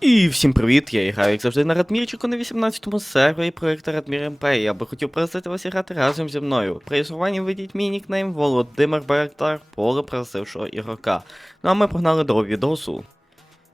І всім привіт, я граю, як завжди, на Радмірчику на 18-му сервері проєкту Радмір МП. Я би хотів просити вас грати разом зі мною. При існуванні введіть мій нікнейм Володимир Байрактар, поле просившого ігрока. Ну а ми погнали до відосу.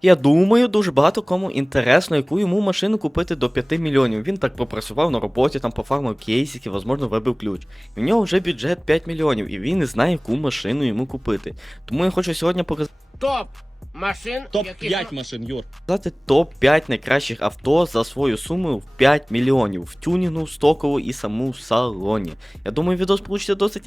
Я думаю, дуже багато кому інтересно, яку йому машину купити до 5 мільйонів. Він так попрацював на роботі, там пофармив кейсики, можливо, вибив ключ. В нього вже бюджет 5 мільйонів, і він не знає, яку машину йому купити. Тому я хочу сьогодні показати. Топ машин, які Топ-5 машин, Юр. Сказати топ-5 найкращих авто за свою суму в 5 мільйонів в тюнінгу, стокову і саму салоні. Я думаю, відос получиться досить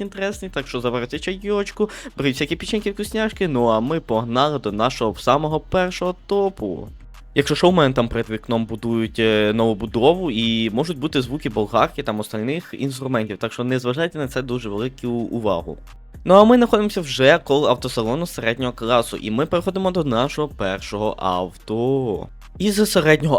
інтересний, так що заварите чайочку, беріть всякі печеньки вкусняшки, ну а ми погнали до нашого самого першого топу. Якщо що, у мене там перед вікном будують е, нову будову і можуть бути звуки болгарки там остальних інструментів, так що не зважайте на це дуже велику увагу. Ну а ми знаходимося вже коло автосалону середнього класу, і ми переходимо до нашого першого авто. Із середнього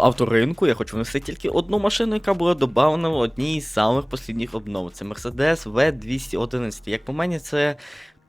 авторинку я хочу внести тільки одну машину, яка була додана в одній із самих послідніх обнов. Це Mercedes V211. Як по мені, це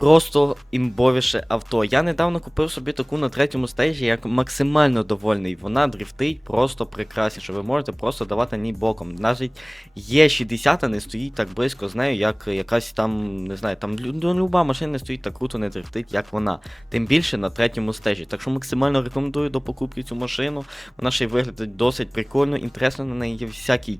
просто імбовіше авто. Я недавно купив собі таку на третьому стежі, як максимально довольний. Вона дрифтить просто прекрасніше. Ви можете просто давати ній боком. Навіть є 60 не стоїть так близько з нею, як якась там, не знаю, там ну, люба машина не стоїть так круто, не дрифтить, як вона. Тим більше на третьому стежі. Так що максимально рекомендую до покупки цю машину. Вона ще й виглядає досить прикольно, інтересно на неї є всякий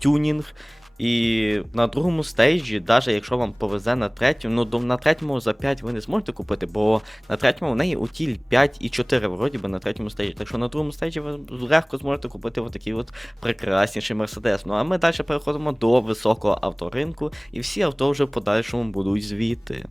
тюнінг. І на другому стейджі, навіть якщо вам повезе на третьому, ну на третьому за 5 ви не зможете купити, бо на третьому в неї утіль 5 і 4, вроді би на третьому стейджі. Так що на другому стейджі ви легко зможете купити отакий от прекрасніший Мерседес. Ну а ми далі переходимо до високого авторинку, і всі авто вже в подальшому будуть звідти.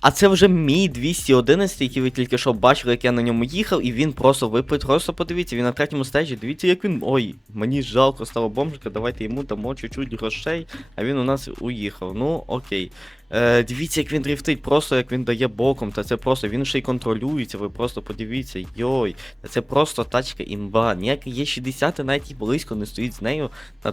А це вже мій 211, який ви тільки що бачили, як я на ньому їхав, і він просто ви просто подивіться, він на третьому стежі, дивіться, як він. Ой, мені жалко стало бомжика, давайте йому дамо чуть-чуть грошей, а він у нас уїхав. Ну, окей. Е, дивіться, як він дрифтить, просто як він дає боком, та це просто, він ще й контролюється, ви просто подивіться, йой, та це просто тачка імба. Ніяк є 60 навіть і близько не стоїть з нею на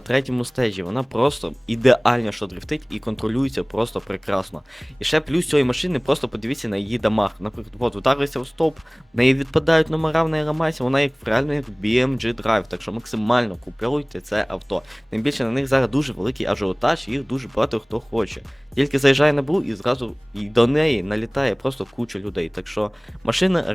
третьому стежі. Вона просто ідеально що дрифтить і контролюється просто прекрасно. І ще плюс цієї машини, просто подивіться на її дамаг. Наприклад, от ударився в стоп, в неї відпадають номера, в неї ламається, вона як реально як BMG Drive, так що максимально купуйте це авто. Тим більше на них зараз дуже великий ажіотаж, їх дуже багато хто хоче. Тільки заїжджає на БУ і зразу і до неї налітає просто куча людей. Так що машина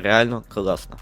реально класна.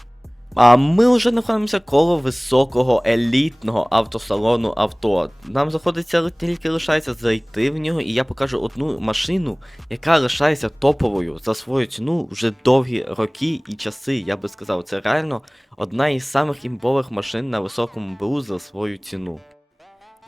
А ми вже знаходимося коло високого елітного автосалону авто. Нам заходиться тільки лишається зайти в нього, і я покажу одну машину, яка лишається топовою за свою ціну вже довгі роки і часи. Я би сказав, це реально одна із самих імбових машин на високому БУ за свою ціну.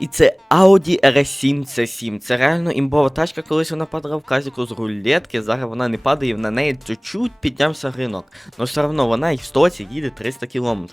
І це Audi RS7 C7. Це реально імбова тачка, колись вона падала в казіку з рулетки, зараз вона не падає, на неї чуть-чуть піднявся ринок. Но все одно вона і в стоці їде 300 км.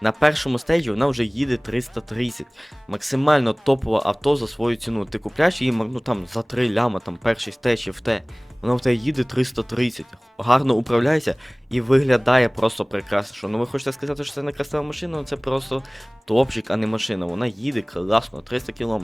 На першому стежі вона вже їде 330. Максимально топове авто за свою ціну. Ти купляєш її ну, там, за 3 ляма, там перший стеж і в те. Вона в тебе їде 330, гарно управляється і виглядає просто прекрасно. Ну ви хочете сказати, що це не красива машина, це просто топчик, а не машина. Вона їде класно, 300 км.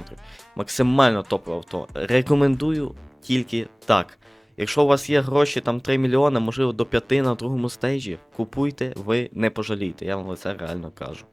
Максимально топове авто. Рекомендую тільки так. Якщо у вас є гроші там 3 мільйони, можливо до 5 на другому стейджі, купуйте, ви не пожалієте, я вам це реально кажу.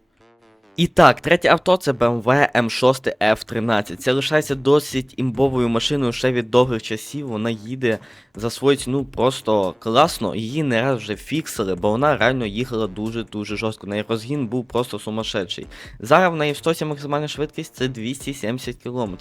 І так, третє авто це BMW M6 F13. Це лишається досить імбовою машиною ще від довгих часів. Вона їде за свою ціну просто класно. Її не раз вже фіксили, бо вона реально їхала дуже-дуже жорстко. Неї розгін був просто сумасшедший. Зараз в неї в стоці максимальна швидкість це 270 км.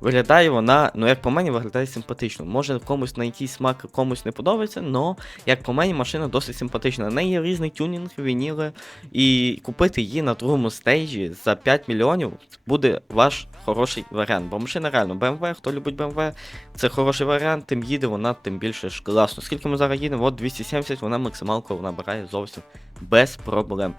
Виглядає вона, ну як по мені, виглядає симпатично. Може комусь на якийсь смак комусь не подобається, але як по мені, машина досить симпатична. На неї є різний тюнінг, вініли, і купити її на другому стейджі за 5 мільйонів буде ваш хороший варіант. Бо машина реально BMW, хто любить BMW, це хороший варіант, тим їде вона, тим більше ж класно. Скільки ми зараз їдемо? От 270, вона максималку набирає зовсім без проблем.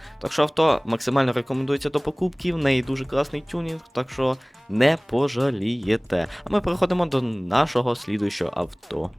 Так що авто максимально рекомендується до покупки, в неї дуже класний тюнінг, так що не пожалієте. А ми переходимо до нашого слідуючого авто.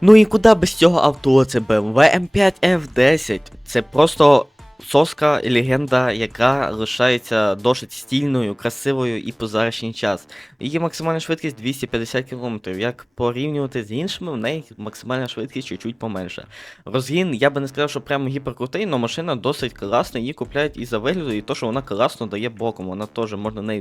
Ну і куди без цього авто? Це BMW M5 F10. Це просто соска легенда, яка лишається досить стільною, красивою і по зарашній час. Її максимальна швидкість 250 км. Як порівнювати з іншими, в неї максимальна швидкість чуть-чуть поменша. Розгін, я би не сказав, що прямо гіперкрутий, але машина досить класна, її купляють і за вигляду, і то, що вона класно дає боком. Вона теж можна неї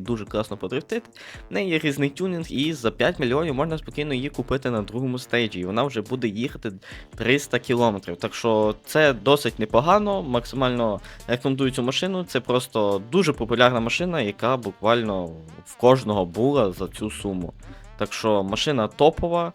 дуже класно подрифтити. В неї є різний тюнінг, і за 5 мільйонів можна спокійно її купити на другому стейджі. І вона вже буде їхати 300 км. Так що це досить непогано, максимально рекомендую цю машину. Це просто дуже популярна машина, яка буквально в кожного була за цю суму. Так що машина топова.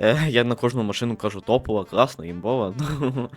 Е, я на кожну машину кажу топова, класна, імбова.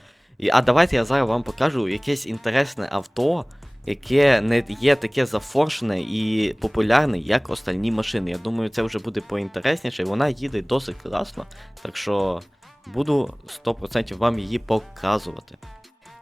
А давайте я зараз вам покажу якесь інтересне авто, яке не є таке зафоршене і популярне, як остальні машини. Я думаю, це вже буде поінтересніше. Вона їде досить класно, так що буду 100% вам її показувати.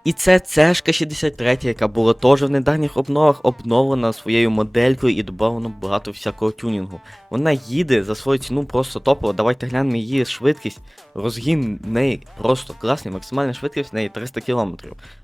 І це цешка 63, яка була теж в недавніх обновах обновлена своєю моделькою і додано багато всякого тюнінгу. Вона їде за свою ціну просто топово. Давайте глянемо її швидкість. Розгін в неї просто класний, максимальна швидкість в неї 300 км.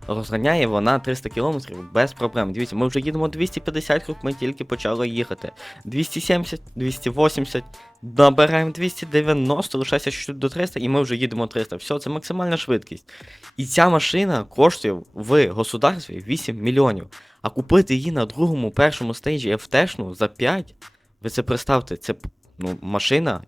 Розганяє вона 300 км без проблем. Дивіться, ми вже їдемо 250 круг, ми тільки почали їхати. 270, 280, набираємо 290, лишається чуть до 300, і ми вже їдемо 300. Все, це максимальна швидкість. І ця машина коштує в государстві 8 мільйонів. А купити її на другому, першому стейджі FT-шну за 5, ви це представте, це ну, машина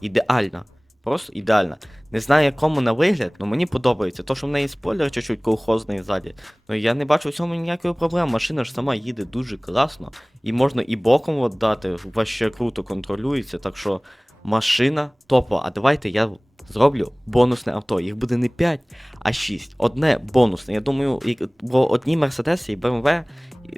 ідеальна. Просто ідеальна. Не знаю, якому на вигляд, але мені подобається. То, що в неї спойлер чуть-чуть колхозний ззаді. Ну я не бачу в цьому ніякої проблеми. Машина ж сама їде дуже класно. І можна і боком от дати, ваще круто контролюється. Так що машина топова. А давайте я зроблю бонусне авто. Їх буде не 5, а 6. Одне бонусне. Я думаю, бо одні Мерседеси і BMW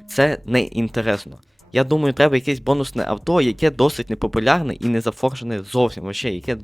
це не інтересно. Я думаю, треба якесь бонусне авто, яке досить непопулярне і не зафоршене зовсім вообще, яке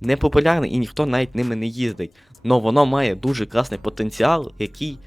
непопулярне і ніхто навіть ними не їздить. Но воно має дуже класний потенціал, який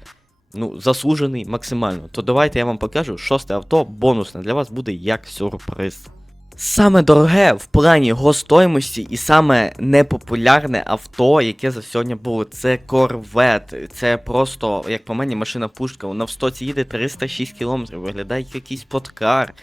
ну, заслужений максимально. То давайте я вам покажу шосте авто бонусне для вас буде як сюрприз. Саме дороге в плані гостоймості і саме непопулярне авто, яке за сьогодні було, це корвет. Це просто, як по мені, машина пушка. Вона в стоці їде 306 км, виглядає як якийсь подкар.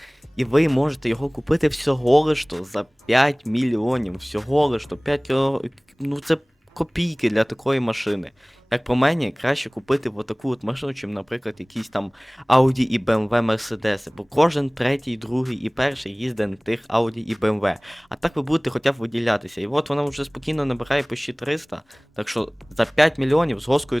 І ви можете його купити всього лиш то за 5 мільйонів. Всього лиш то 5 кіло... Ну це копійки для такої машини. Як по мені, краще купити отаку от машину, чим, наприклад, якісь там Audi і BMW Mercedes. Бо кожен третій, другий і перший їздить на тих Audi і BMW. А так ви будете хоча б виділятися. І от вона вже спокійно набирає почти 300. Так що за 5 мільйонів з госкою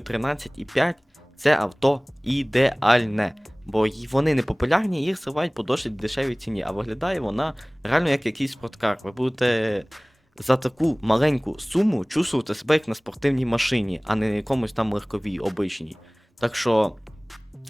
13,5 це авто ідеальне. Бо вони не популярні, їх зривають по досить дешевій ціні. А виглядає вона реально як якийсь спорткар. Ви будете за таку маленьку суму чувствувати себе як на спортивній машині, а не на якомусь там легковій обичній. Так що,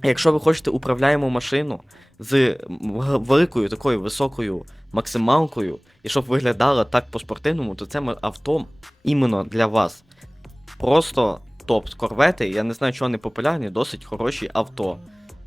якщо ви хочете управляємо машину з великою такою високою максималкою, і щоб виглядала так по-спортивному, то це авто іменно для вас. Просто топ. Корвети, я не знаю, чого не популярні, досить хороші авто.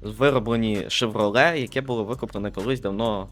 Вироблені Chevrolet, яке було викуплене колись давно.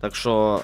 Так що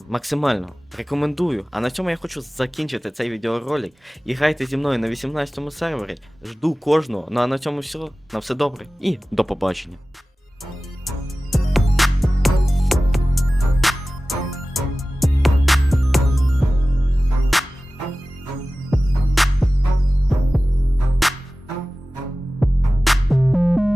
максимально рекомендую. А на цьому я хочу закінчити цей відеоролик. І грайте зі мною на 18 сервері. Жду кожного. Ну а на цьому все. На все добре і до побачення.